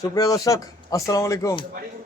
সুপ্রিয় দর্শক, আসসালামু আলাইকুম।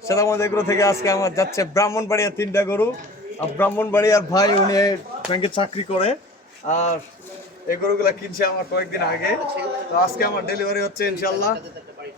সেদামদ এগ্রো থেকে আজকে আমার যাচ্ছে ব্রাহ্মণবাড়িয়া তিনটা গরু। আর ব্রাহ্মণবাড়িয়ার ভাই, উনি ব্যাংকে চাকরি করে। আর এই গরুগুলা কিনছে আমার কয়েকদিন আগে। তো আজকে আমার ডেলিভারি হচ্ছে ইনশাল্লাহ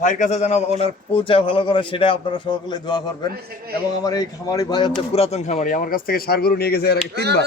ভাইয়ের কাছে যেন ওনার পৌঁছায় ভালো করে সেটা আপনারা সকলে দোয়া করবেন। এবং আমার এই খামারি ভাই হচ্ছে পুরাতন খামারি। আমার কাছ থেকে সার গরু নিয়ে গেছে এর আগে তিনবার।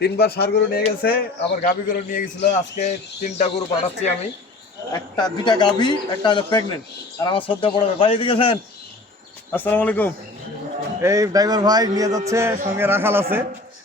তিনবার সার গরু নিয়ে গেছে, আবার গাভি গরু নিয়ে গেছিল। আজকে তিনটা গরু পাঠাচ্ছি আমি। একটা, দুইটা গাভি, একটা হলো প্রেগনেন্ট আর আমার সদ্য পড়বে। ভাই, এদিকে আছেন আসসালামু আলাইকুম। এই ড্রাইভার ভাই নিয়ে যাচ্ছে, সঙ্গে রাখাল আছে।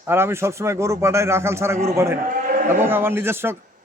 আর আমি সবসময় গরু পাঠাই, রাখাল ছাড়া গরু পাঠাই না। এবং আমার নিজস্ব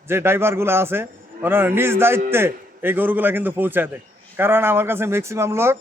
যে ড্রাইভারগুলো আছে, ওনারা নিজ দায়িত্বে এই গরুগুলা কিন্তু পৌঁছায় দেয়। কারণ আমার কাছে ম্যাক্সিমাম লোক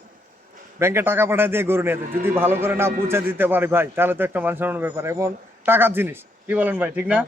ব্যাংকে টাকা পাঠায় দিয়ে গরু নিয়ে যায়। যদি ভালো করে না পৌঁছে দিতে পারি ভাই, তাহলে তো একটা মান সম্মানের ব্যাপার। এবং টাকার জিনিস কি বলেন ভাই ঠিক না?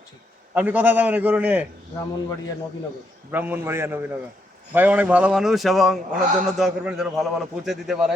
আপনি কোথায় যাবেন গরু নিয়ে? ব্রাহ্মণবাড়িয়া নবীনগর। ব্রাহ্মণবাড়িয়া নবীনগর। ভাই অনেক ভালো মানুষ এবং ওনার জন্য দোয়া করবেন যেন ভালো ভালো পৌঁছে দিতে পারে।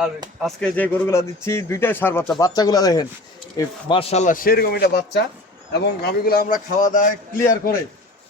আর আজকে যে গরুগুলা দিচ্ছি দুইটাই সার বাচ্চা। বাচ্চাগুলো দেখেন এই মার্শাল্লাহ সেরকম এটা বাচ্চা। এবং গাভিগুলো আমরা খাওয়া দাওয়া ক্লিয়ার করে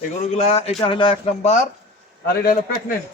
এই গরুগুলা এটা হলো এক নাম্বার। আর এটা হলো প্রেগনেন্ট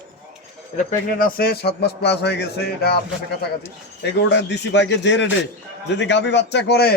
এটা প্রেগনেন্ট আছে সাত মাস প্লাস হয়ে গেছে এটা আপনাদের কাছাকাছি। এই গরুটা দিছি ভাইকে যে রেটে যদি গাভি বাচ্চা করে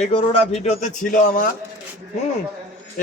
এই গরুটা ভিডিওতে ছিল আমার। হুম,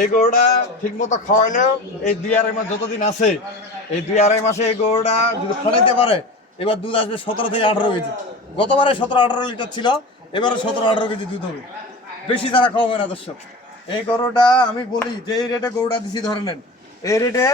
এই গরুটা ঠিক মতো খাওয়াইলেও এই দুই আড়াই মাস যতদিন আছে, এই দুই আড়াই মাসে এই গরুটা যদি খাওয়াইতে পারে, এবার দুধ আসবে সতেরো থেকে আঠারো কেজি। গতবারে সতেরো আঠারো লিটার ছিল, এবারে সতেরো আঠারো কেজি দুধ হবে। বেশি তারা খাওয়াবে না দর্শক, এই গরুটা আমি বলি যে এই রেটে গরুটা দিছি ধরে নেন, এই রেটে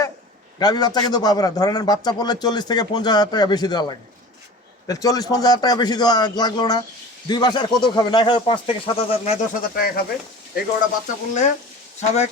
গাভী বাচ্চা কিন্তু পাবে না। ধরে নেন বাচ্চা পড়লে চল্লিশ থেকে পঞ্চাশ হাজার টাকা বেশি দেওয়া লাগে। চল্লিশ, পঞ্চাশ হাজার টাকা বেশি দেওয়া লাগল না। দুই মাসে আর কত খাবে? না খাবে পাঁচ থেকে সাত হাজার, না দশ হাজার টাকা খাবে। এই গরুটা বাচ্চা পড়লে সাবেক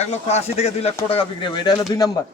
এক লক্ষ আশি থেকে দুই লক্ষ টাকা বিক্রি হবে। এটা হলো দুই নাম্বার।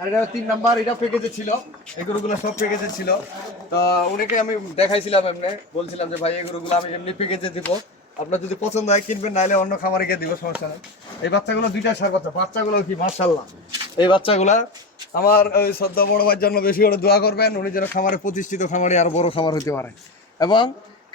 আর এটা তিন নাম্বার, এটা প্যাকেজে ছিল। এই গরুগুলো সব প্যাকেজে ছিল। তো উনিকে আমি দেখাইছিলাম এমনি, বলছিলাম যে, ভাই, এই গরুগুলো আমি এমনি প্যাকেজে দিব। আপনার যদি পছন্দ হয়, কিনবেন নাহলে অন্য খামারে গিয়ে দিব, সমস্যা নেই। এই বাচ্চাগুলো দুইটা সার বাচ্চা, বাচ্চাগুলো কি মার্শাল্লাহ এই বাচ্চাগুলা আমার ওই সদ্য বড় ভাইয়ের জন্য বেশি করে দোয়া করবেন। উনি যেন খামারে প্রতিষ্ঠিত খামারে আর বড় খামার হতে পারে। এবং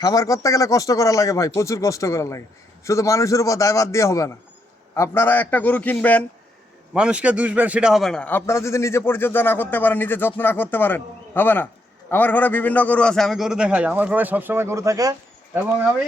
খামার করতে গেলে কষ্ট করা লাগে ভাই, প্রচুর কষ্ট করা লাগে। শুধু মানুষের উপর দায়ভার দিয়ে হবে না। আপনারা একটা গরু কিনবেন, মানুষকে দুষবেন, সেটা হবে না। আপনারা যদি নিজে পরিচর্যা না করতে পারেন, নিজে যত্ন না করতে পারেন, হবে না। আমার ঘরে বিভিন্ন গরু আছে, আমি গরু দেখাই। আমার ঘরে সবসময় গরু থাকে এবং আমি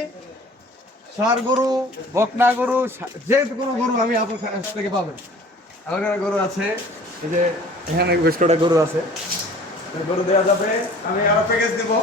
সার গরু, বকনা গরু যে কোনো গরু আমি আপনার থেকে পাবেন আমার ঘরে গরু আছে, এই যে এখানে বেশ কটা গরু আছে। গরু দেওয়া যাবে, আমি আরও প্যাকেজ দেবো।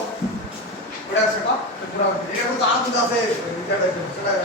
ওটা না? পুরা- এরকম তো আরও দুধ আছে, এটা সেটা-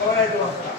ওই তো বাচ্চা।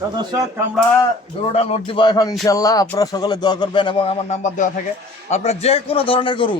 তো দর্শক আমরা গরুটা লোড দিব এখন ইনশাল্লাহ আপনারা সকালে দোয়া করবেন এবং আমার নাম্বার দেওয়া থাকে। আপনারা যে কোনো ধরনের গরু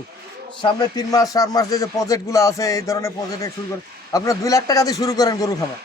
সামনে তিন মাস চার মাস যে যে প্রজেক্টগুলো আছে এই ধরনের প্রজেক্ট শুরু করেন আপনারা দুই লাখ টাকা দিয়ে শুরু করেন গরু খামার।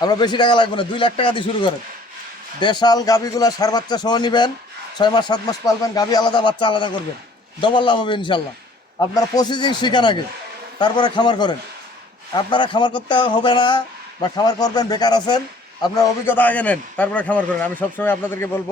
আমরা বেশি টাকা লাগবে না দুই লাখ টাকা দিয়ে শুরু করেন। দেশাল গাভিগুলো সার বাচ্চা সহ নেবেন। ছয় মাস সাত মাস পালবেন গাভি আলাদা বাচ্চা আলাদা করবেন। ডবল লাভ হবে ইনশাল্লাহ। আপনারা প্রসেসিং শিখান আগে তারপরে খামার করেন। আপনারা খামার করতে হবে না বা খামার করবেন বেকার আছেন আপনার অভিজ্ঞতা আগে নেন তারপরে খামার করেন। আমি সবসময় আপনাদেরকে বলব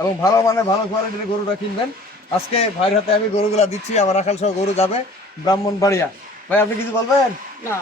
এবং ভালো মানে ভালো কোয়ালিটির গরুটা কিনবেন। আজকে ভাইয়ের হাতে আমি গরুগুলা দিচ্ছি আমার রাখাল সহ গরু যাবে ব্রাহ্মণবাড়িয়া। ভাই আপনি কিছু বলবেন? না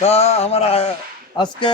তা আমার আজকে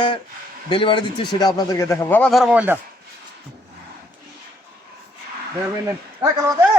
ডেলিভারি দিচ্ছি সেটা আপনাদেরকে দেখাবো। বাবা ধরো মোবাইলটা দেখবেন। এই কালামাতে,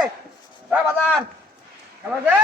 এই বাজার, কালামাতে,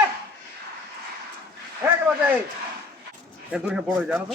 এই কালামাতে। এ দূরে বড় জানো তো?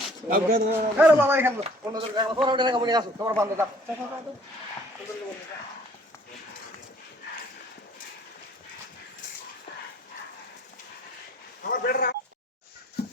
এই রে বাবা, এখানে। অন্য দূরে রাখো। তোমরা ওটা রাখো, আসো। তোমরা বান্ধব যাও।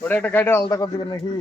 ওটা একটা গাড়িটা আলাদা করে দিবেন নাকি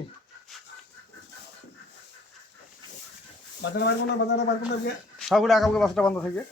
বাজারে না বাজারে বিয়ে সবগুলো আগামকে বাসটা বন্ধ থাকবে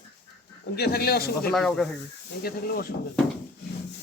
উনকে থাকলে অসুবিধা বাসটা আগামকে থাকবে। উনকে থাকলে অসুবিধা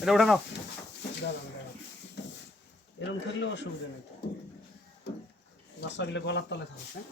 এটা ওঠে নাও। দাঁড়ান দাঁড়ান এরকম থাকলে অসুবিধা নেই। বাচ্চাগুলো গলার তলে থাকে হ্যাঁ?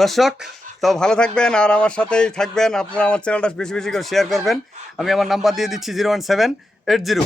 দর্শক তো ভালো থাকবেন আর আমার সাথেই থাকবেন। আপনারা আমার চ্যানেলটা বেশি বেশি করে শেয়ার করবেন। আমি আমার নাম্বার দিয়ে দিচ্ছি zero one seven eight zero.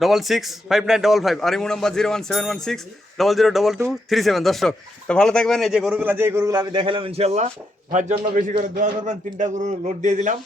Double six five nine double five আর imo number zero one seven one six double zero double two three seven দর্শক, তো ভালো থাকবেন। এই যে গরুগুলা, যে গরুগুলো আমি দেখালাম ইনশাল্লাহ ভাইয়ের জন্য বেশি করে দোয়া করবেন। তিনটা গরু লোড দিয়ে দিলাম।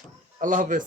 আল্লাহ হাফেজ।